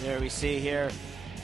There we see here,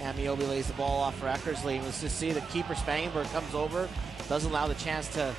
Ameobi lays the ball off for Eckersley. And let's just see the keeper Spangenberg comes over, doesn't allow the chance to,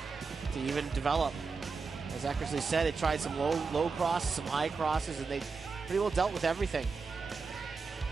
to even develop. As Eckersley said, they tried some low low crosses, some high crosses, and they pretty well dealt with everything.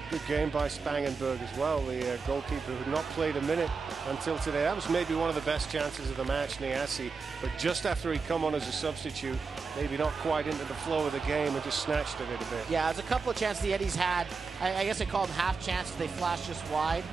Good game by Spangenberg as well, the uh, goalkeeper who had not played a minute until today. That was maybe one of the best chances of the match, Niasse. But just after he'd come on as a substitute, maybe not quite into the flow of the game and just snatched at it a bit. Yeah, there's a couple of chances the Eddies had. I, I guess I call them half chances. They flashed just wide.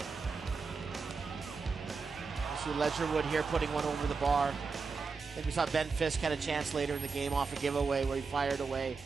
You see Ledgerwood here putting one over the bar. I think we saw Ben Fisk had a chance later in the game off a giveaway where he fired away.